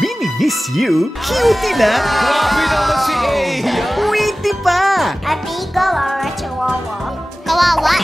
mini miss you, cutie na, Grabe naman si Aya. witty pa! Ati, kawawa, chihuahua. Kawawa?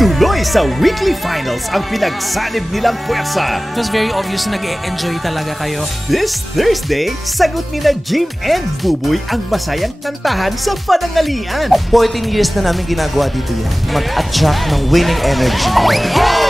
Tuloy sa weekly finals ang pinagsanib nilang puwersa. It was very obvious na nag-e-enjoy talaga kayo. This Thursday, sagot ni na Jim and Buboy ang masayang kantahan sa panangalian. 14 years na namin ginagawa dito yan. Mag-attract ng winning energy. Saka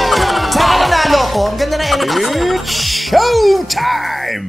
nanalo ko, ang ganda ng energy. It's showtime!